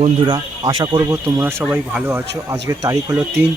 বন্ধুরা, আশা করব তোমরা সবাই ভালো আছো। আজকের তারিখ হলো তিন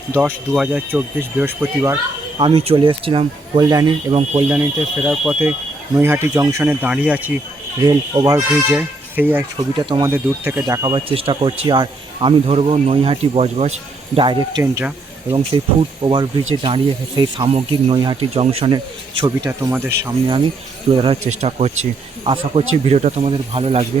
দশ দু হাজার চব্বিশ বৃহস্পতিবার। আমি চলে এসেছিলাম কল্যাণী এবং কল্যাণীতে ফেরার পথে নৈহাটি জংশনে দাঁড়িয়ে আছি রেল ওভারব্রিজে। সেই এক ছবিটা তোমাদের দূর থেকে দেখাবার চেষ্টা করছি। আর আমি ধরবো নৈহাটি বজবজ ডাইরেক্ট ট্রেনটা। এবং সেই ফুট ওভারব্রিজে দাঁড়িয়ে সেই সামগ্রিক নৈহাটি জংশনের ছবিটা তোমাদের সামনে আমি তুলে ধরার চেষ্টা করছি। আশা করছি ভিডিওটা তোমাদের ভালো লাগবে।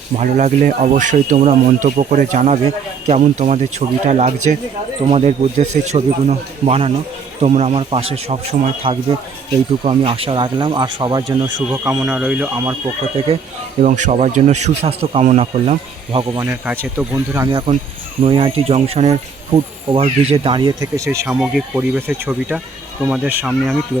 ভালো লাগলে অবশ্যই তোমরা মন্তব্য করে জানাবে কেমন তোমাদের ছবিটা লাগছে, তোমাদের উদ্দেশ্যে ছবিগুলো বানানো। তোমরা আমার পাশে সব সময় থাকবে। এইটুকু আমি আশা রাখলাম। আর সবার জন্য শুভকামনা রইল আমার পক্ষ থেকে এবং সবার জন্য সুস্বাস্থ্য কামনা করলাম ভগবানের কাছে। তো বন্ধুরা, আমি এখন নৈহাটি জংশনের ফুট ওভারব্রিজে দাঁড়িয়ে থেকে সেই সামগ্রিক পরিবেশের ছবিটা তোমাদের সামনে আমি তুলে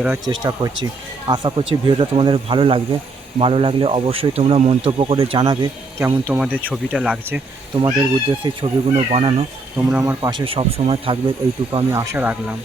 ধরার চেষ্টা করছি। আশা করছি ভিডিওটা তোমাদের ভালো লাগবে। ভালো লাগলে অবশ্যই তোমরা মন্তব্য করে জানাবে কেমন তোমাদের ছবিটা লাগছে। তোমাদের উদ্দেশ্যে ছবিগুলো বানানো তোমরা আমার পাশে সব সময় থাকবে। এইটুকু আমি আশা রাখলাম।